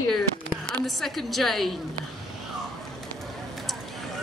you. I'm the second Jane.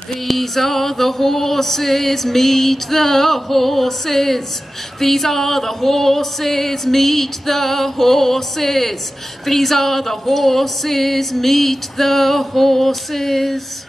These are the horses, meet the horses. These are the horses, meet the horses. These are the horses, meet the horses.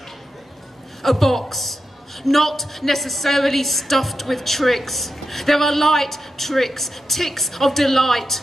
A box, not necessarily stuffed with tricks. There are light tricks, ticks of delight.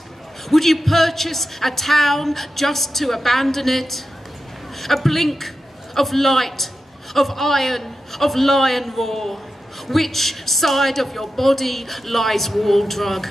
Would you purchase a town just to abandon it? A blink of light of iron, of lion roar. Which side of your body lies wall drug?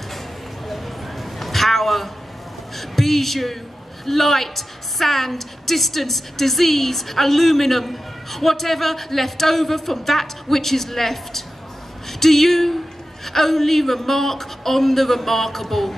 Power, bijou, light, sand, distance, disease, aluminum, whatever left over from that which is left. Do you only remark on the remarkable?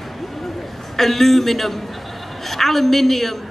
Aluminum, aluminium,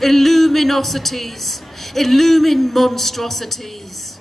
illuminosities, illumine monstrosities.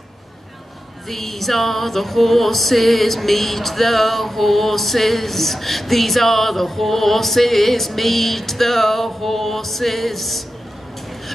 These are the horses, meet the horses. These are the horses, meet the horses.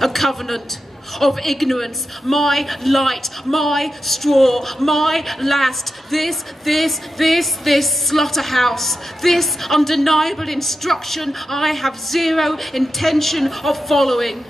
A covenant of ignorance, my light, my straw, my last, this, this, this, this slaughterhouse, this undeniable instruction I have zero intention of following.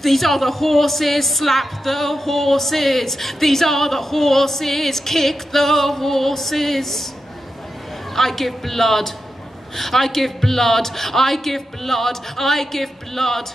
These are the horses, slap the horses. These are the horses, kick the horses. I give blood. I give blood. I give blood. I give blood.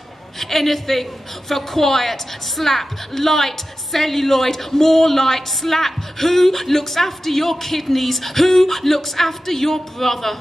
Anything for quiet, slap, light, celluloid, more light, slap. Who looks after your kidneys? Who looks after your brother?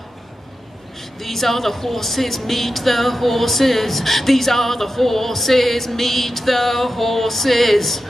These are the horses, meet the horses. These are the horses, meet the horses.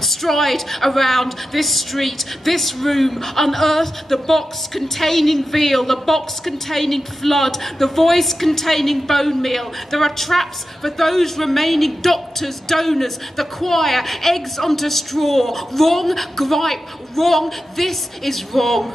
Stride around this street, this room, unearth the box containing veal, the box containing flood, the voice containing bone meal. There are traps for those remaining doctors, donors, the choir, eggs onto straw. Wrong, gripe, wrong, this is wrong.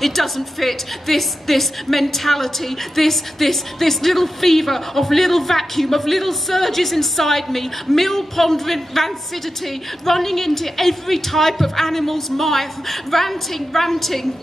It doesn't fit this, this mentality, this, this, this little fever of little vacuum, of little surges inside me, mill pondering rancidity, running into every type of animal's mouth, ranting, ranting.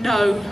No.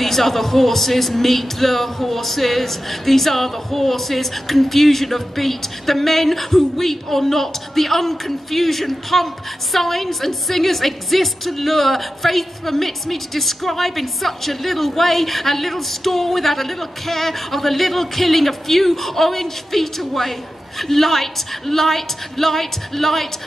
These are the horses, meet the horses. These are the horses, confusion of beat. The men who weep or not, the unconfusion pump. Signs and singers exist to lure. Faith permits me to describe in such a little way a little store without a little care of the little killing a few orange feet away. Light, light, light, light,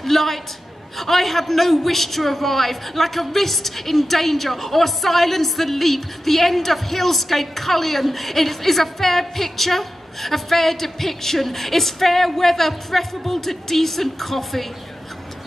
light. I have no wish to arrive, like a wrist in danger or silence the leap. The end of Hillscape Cullion is a fair picture, a fair depiction. Is fair weather preferable to decent coffee?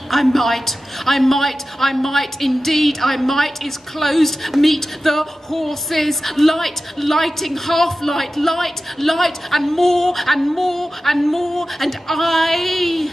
I might, I might, I might, indeed I might is closed. Meet the horses, light, lighting, half light, light, light, and more, and more, and more, and I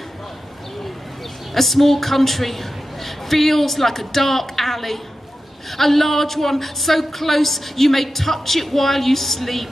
a small country feels like a dark alley. A large one so close you may touch it while you sleep.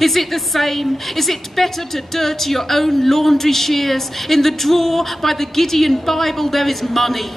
Is it the same? Is it better to dirty your own laundry shears? In the drawer by the Gideon Bible there is money.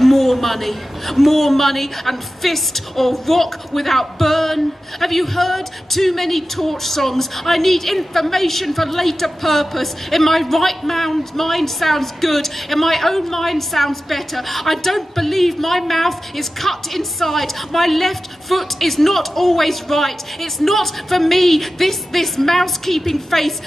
More money, more money, and fist or rock without burn. Have you heard too many torch songs? I need information for later purpose. In my right mound, mind sounds good, in my own mind sounds better. I don't believe my mouth is cut inside. My left foot is not always right. It's not for me. This, this mouse keeping face,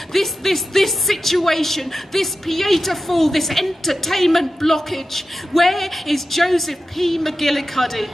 this, this, this situation, this Pieta fool, this entertainment blockage. Where is Joseph P. McGillicuddy.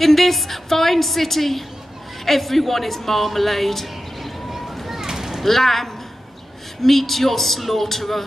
In this fine city, everyone is marmalade. Lamb, meet your slaughterer.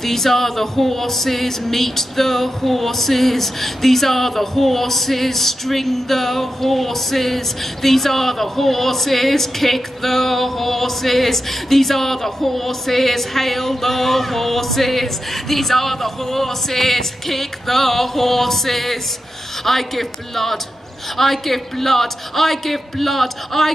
These are the horses, meet the horses. These are the horses, string the horses. These are the horses, kick the horses. These are the horses, hail the horses. These are the horses, kick the horses. I give blood. I give blood, I give blood, I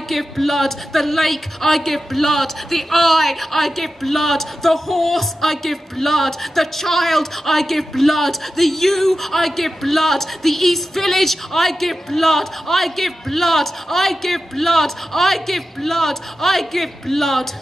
give blood. The lake, I give blood. The eye, I give blood. The horse, I give blood. The child, I give blood. The you, I give blood. The East Village, I give blood. I give blood. I give blood. I give blood. I give blood.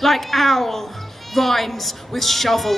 Like owl rhymes with shovel.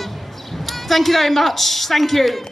Thank you very much. Thank you.